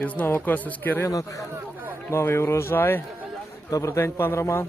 І знову Косівський ринок, новий урожай. Добрий день, пан Роман.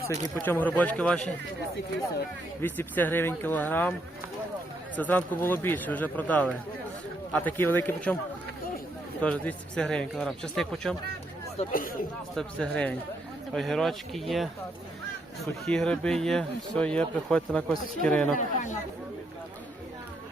Сьогодні по грибочки ваші? 250 гривень кілограм. Це зранку було більше, вже продали. А такі великі по? Теж 250 гривень кілограм. Чесник по чому? 150 гривень. Огірочки є, сухі гриби є, все є, приходьте на Косівський ринок.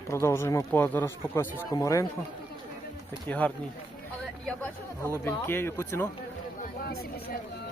Продовжуємо подорож по Косівському ринку. Такі гарні голубінки. Яку ціну?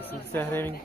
80 гривень.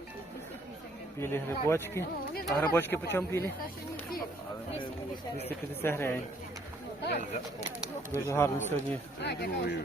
Білі грибочки. А грибочки по чому білі? 250 гривень. Дуже гарний сьогодні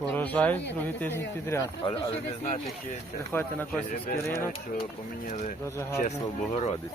урожай, другий тиждень підряд. Але, але не знати, чи, Приходьте на Косівський ринок. що поміняли чесно в Богородиці.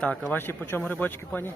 Так, а ваші по чому грибочки, пані?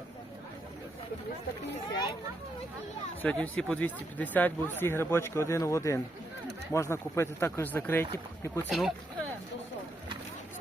Сьогодні всі по 250, бо всі грибочки один в один. Можна купити також закриті. Яку ціну?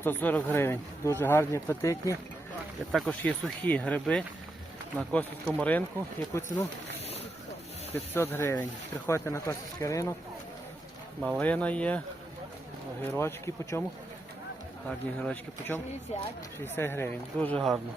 140 гривень. Дуже гарні, апетитні. І також є сухі гриби на Косівському ринку. Яку ціну? 500 гривень. Приходьте на Косівський ринок. Малина є. Огірочки по чому? Гарні огірочки по чому? 60 гривень. Дуже гарно.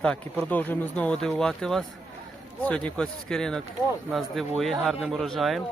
Так, і продовжуємо знову дивувати вас. Сьогодні Косівський ринок нас дивує гарним урожаєм.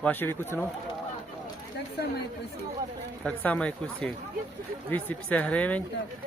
Ваші віку ціну? Так само, як усі. Так само, як усіх. 250 гривень.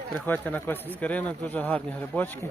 Приходьте на Косівський ринок, дуже гарні грибочки.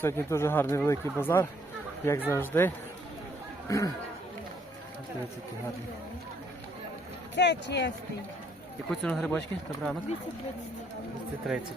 Сьогодні дуже гарний великий базар, як завжди. Це чистий. Яку ціну грибочки? Добрий ранок. 230.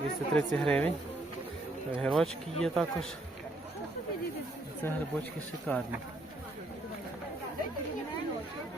230 гривень. Гірочки є також. Це грибочки шикарні.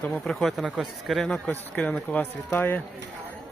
Тому приходьте на Косівський ринок, Косівський ринок вас вітає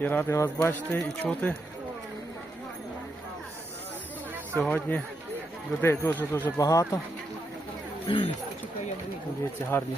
і радий вас бачити і чути. Сьогодні людей дуже-дуже багато. Дивіться, гарні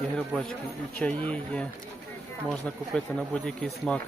такі грибочки. І чаї є. Можна купити на будь-який смак.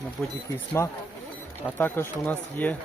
На будь-який смак. А також у нас є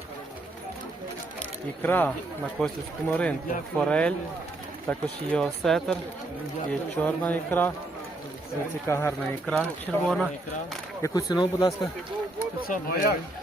ікра на Косівському ринку. Форель, також є осетр, є чорна ікра. Ось яка гарна ікра червона. Яку ціну, будь ласка?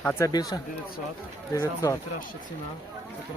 А це більше? 900. 900.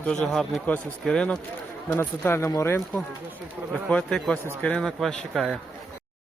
Дуже гарний косівський ринок. Ми на центральному ринку. Приходьте, косівський ринок вас чекає.